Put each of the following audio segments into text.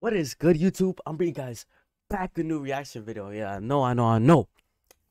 What is good, YouTube? I'm bringing guys back a new reaction video. Yeah, I know, I know, I know.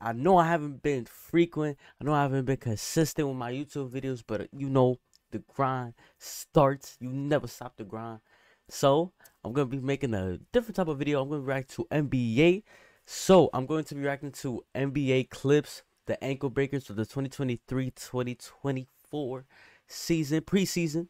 I know I haven't been frequent. I know I haven't been consistent with my YouTube videos, but uh, you know, the grind starts. You never stop the grind. So, I'm going to be making a different type of video. I'm going to react to NBA. So, I'm going to be reacting to NBA clips, the ankle breakers for the 2023-2024 season, preseason.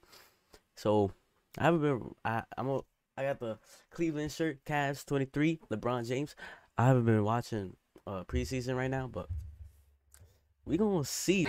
So, I haven't been, I, I'm a, I got the Cleveland shirt, Cavs 23, LeBron James. I haven't been watching uh, preseason right now, but we gonna see.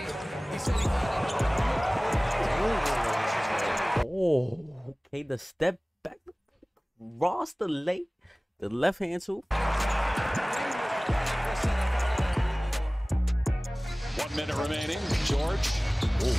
Oh, okay, the step back, Ross the late, the left hand too. One minute remaining. George Ooh.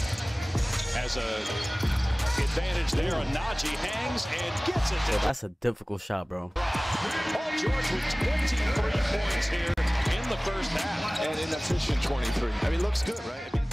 has a advantage there. And Naji hangs and gets it. Yo, that's a difficult shot, bro. Paul George with 23 points here in the first half. And an efficient 23. I mean, looks good, right? I mean,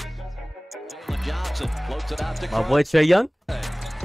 Jalen Johnson floats it out to My boy Trae Young.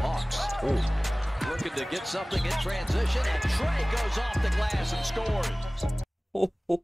Hawks. Ooh. Looking to get something in transition, and Trae goes off the glass and scores. Oh, oh.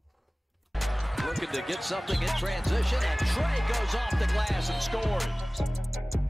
Looking to get something in transition, and Trae goes off the glass and scores.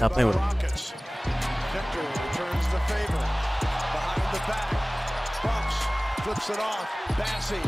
Stop playing with him. Victor returns the favor. Behind the back. Bucks flips it off. Bassey.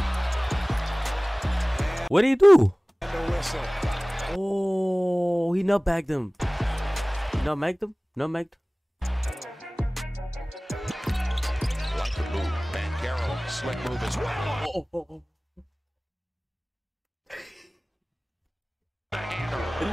What did he do? And a whistle. Oh, he nutbagged him. Nutbagged him? Nutbagged? Like the move. Van Carroll, slick move as well. Oh, oh, oh, oh.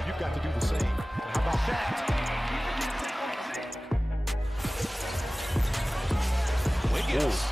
You've got to do the same. How about that? Wiggins.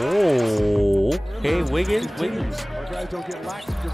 Oh, okay, Wiggins, Wiggins. Our guys don't get lax because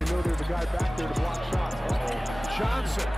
they know there's a guy back there to block shots. Johnson.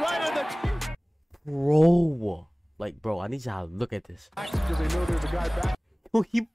Right on the Bro. Like, bro, I need y'all to look at this. because they know there's a guy back Yo, he,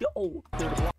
yo. there to block.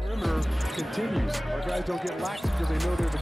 Perimeter continues. Our guys don't get lax because they know there's a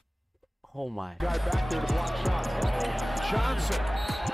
Oh my. guy back there to block shots. Johnson.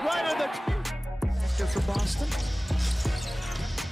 Right on the Good for Boston.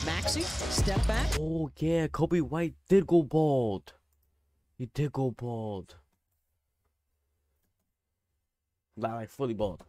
Maxey, step back. Oh yeah, Coby White did go bald. He did go bald. Not like fully bald.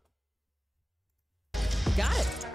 Got it.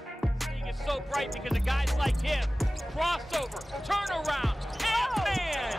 league is so bright because of guys like him. Crossover, turnaround, Ant-Man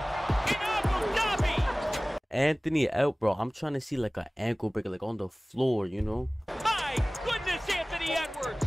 in Abu Dhabi. Anthony out, bro. I'm trying to see like an ankle breaker, like on the floor, you know? My goodness, Anthony Edwards,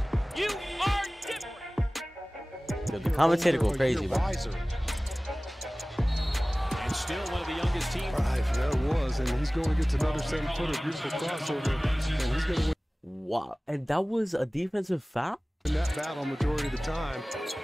commentator go crazy, bro. And still one of the youngest teams. Right, that was, and he's going to get another seven footer, beautiful crossover, and he's going to win Wow. And that was a defensive foul? that battle majority of the time. This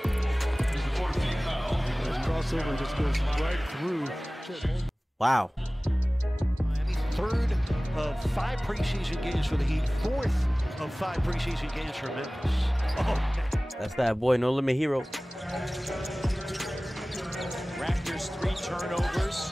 crossover just goes right through. Wow. Third of five preseason games for the Heat. Fourth of five preseason games for Memphis. Oh, That's that boy, no limit hero. Raptors three turnovers.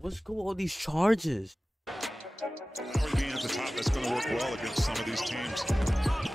What's going on with these charges? Being at the top, that's going to work well against some of these teams that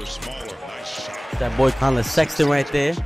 are smaller. Nice shot. That boy Collin Sexton right there. Show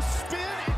spin.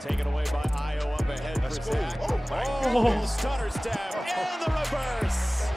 Taken away by Ayo up ahead for Zach. Oh, oh stutter stab and the reverse.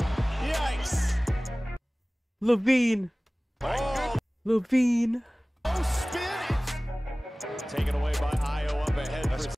Yikes. LaVine. LaVine. Taken away by Ayo up ahead for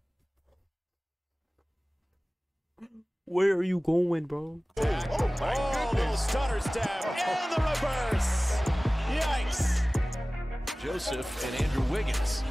Where are you going, bro? Oh, stutter stab and the reverse. Yikes. Joseph and Andrew Wiggins.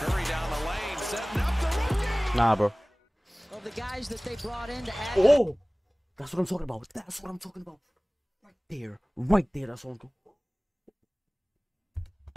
Curry down the lane, setting up the rookie. Nah, bro. Of the guys that they brought in to add Oh! That's what I'm talking about. That's what I'm talking about. Right there. Right there. That's what I'm talking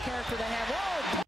character they have. Whoa!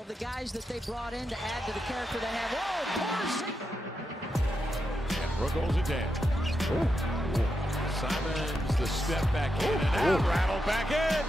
Of the guys that they brought in to add to the character they have. Whoa! And Brooke holds it down. Simons, the step back in and out, rattle back in.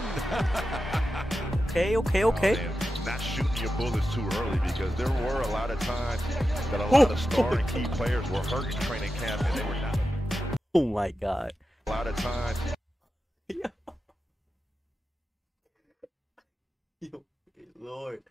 Okay, okay, oh, okay. And not shooting your bullets too early because there were a lot of times that a lot of star and key players were hurt in training camp and they were not. Oh my god. A lot of time. Yo. Yo, Lord.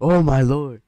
Oh my lord.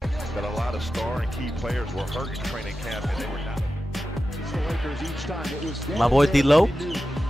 That a lot of star and key players were hurt in training camp and they were not. The Lakers each time. It was My boy D-Lo.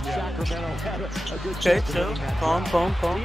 Sacramento had a, a good Okay, chance of chill. winning Calm, calm, calm.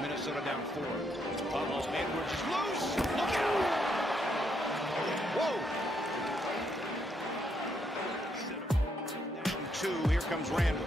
Minnesota down four. Uh-oh, Edwards is loose. Look out. Whoa. Two, here comes Randle.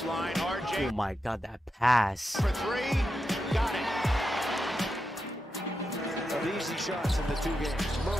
Baseline, Oh my god, that pass. for three. Got it. Of easy shots in the two games. Murray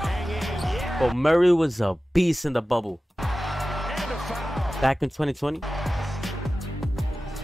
Hanging, yeah. But Murray was a beast in the bubble. And a foul. Back in 2020.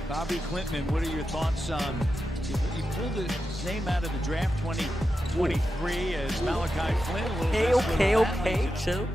Bobby Clinton, what are your thoughts on? You, you pulled his name out of the draft 2023 as Malachi Flynn. A little Okay, okay, okay, chill.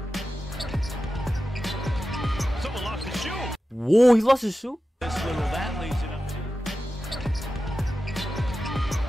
Whoa, he lost his shoe. This little that leads it up.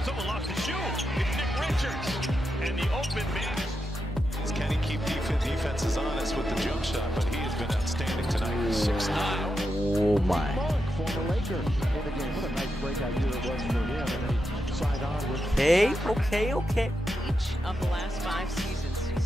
Someone lost his shoe. It's Nick Richards. And the open man is Can he keep defense, defenses honest with the jump shot? But he has been outstanding tonight. Six nine. Oh my. Monk, former Laker, in the game. What a nice breakout year it was for him. And then he signed on with Okay, okay, okay. each of the last five seasons.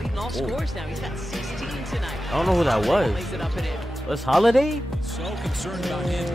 He's leading all scores now. He's got 16 tonight. I don't know who that was. It up and in. Was Holiday? So concerned about him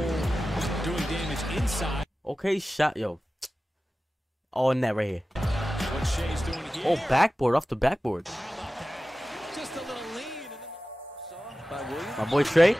doing damage inside. Okay, shot, yo. Oh, net right here. What Shai's doing here. Oh, backboard off the backboard. Just a little lean. By My boy Trey.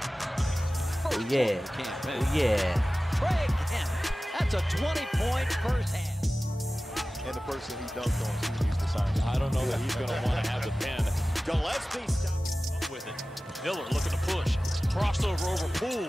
Oh yeah. Eh? Oh yeah. Trey Kemp. That's a 20-point first half. And the person he dunked on, he needs to sign. I don't know that he's going to want to Miller looking to push. Crossover over Poole.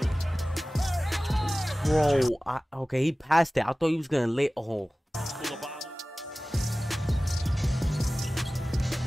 Bro, I, okay, he passed it. I thought he was gonna lay. Oh, Coulibaly.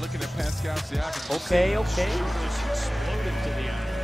Looking at Pascal Siakam. okay, okay. Exploded to the iron.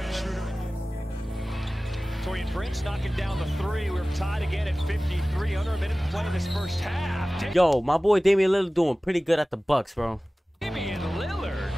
Taurean Prince knocking down the three. We're tied again at 53. Under a minute to play this first half. Yo, my boy Damian Lillard doing pretty good at the Bucks, bro. Damian Lillard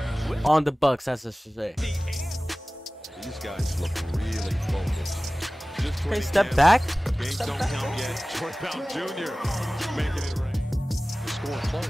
On the Bucks, that's what I should say. The These guys look really focused. Just Okay, winning step back. Games don't count yet. Troy Brown Jr. making it rain. the score close.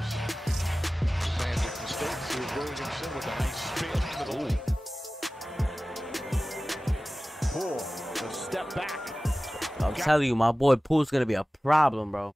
Fans at the Williamson with a nice spin into the lane. Poole, a step back. I'm telling you, my boy Poole's gonna be a problem, bro.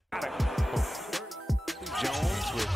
Jones with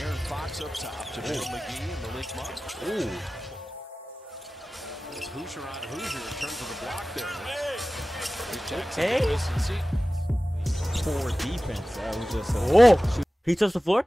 Aaron Fox up top. JaVale McGee and Malik Monk. Ooh. Hoosier on Hoosier in terms of the block there. Hey. Poor defense. That was just a Oh, he touched the floor.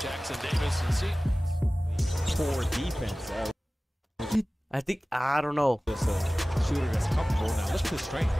Jackson Davis and see. poor defense. That I think I don't know. just a shooter that's comfortable now. Look at his strength.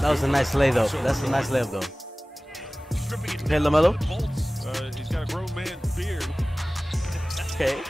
That was a nice lay though. That's a nice layup though. stripping it Okay, Lamelo. to the Bolts. Uh, he's got a grown man beard. Okay.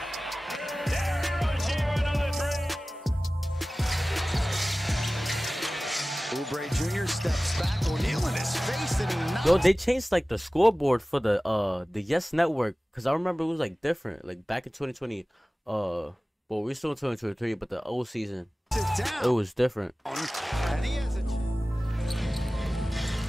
Oubre Jr. steps back. O'Neal in his face and he knocks Yo, they changed like the scoreboard for the uh the Yes Network because I remember it was like different. Like back in 2020, uh, well we're still in 2023, but the old season it it was different. And he has a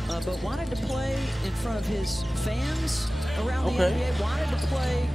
Uh, but wanted to play in front of his fans around the Okay. NBA. Wanted to play.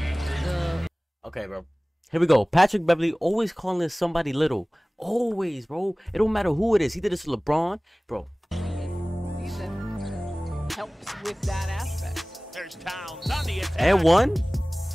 Uh, Okay, bro. Here we go. Patrick Beverley always calling somebody little. Always, bro. It don't matter who it is. He did this to LeBron, bro. Season helps with that aspect. There's Towns on the attack. And one.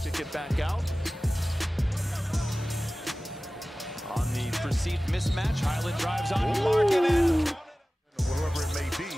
kick it back out. On the perceived mismatch, Hyland drives on Markin. Whatever it may be,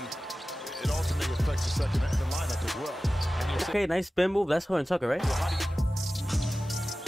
it ultimately affects the second the lineup as well. And you say, Okay, nice spin move. That's Horton Tucker, right? how do you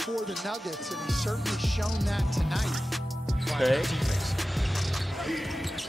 for the Nuggets, and he's certainly shown that tonight. Okay.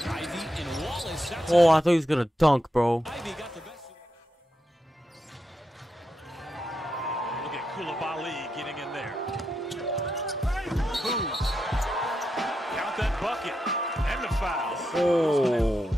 Ivey and Wallace. That's Oh, I thought he was gonna dunk, bro. Ivey got the best. Look at Coulibaly getting in there. Booz. Count that bucket. And the foul. Oh.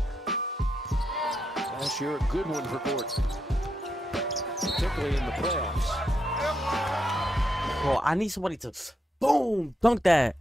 Last year, a good one for Gordon, particularly in the playoffs. Bro, I need somebody to boom dunk that.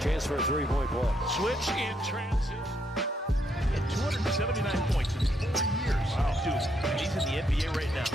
And a chance for a three-point play. Switch in transition. He 279 points in four years. Wow. Dude, and he's in the NBA right now.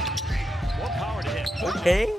More power to him. Okay.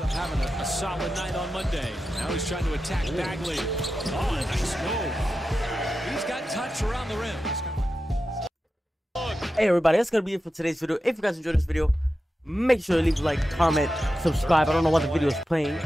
Having a, a solid night on Monday. Now he's trying to attack Bagley. Oh, a nice move. He's got touch around the rim. Hey everybody, that's gonna be it for today's video. If you guys enjoyed this video, make sure to leave a like, comment, subscribe. I don't know what the video is playing.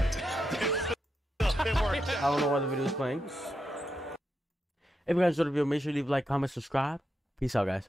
I don't know why the video is playing. If you guys enjoyed the video, make sure to leave like, comment, subscribe. Peace out, guys.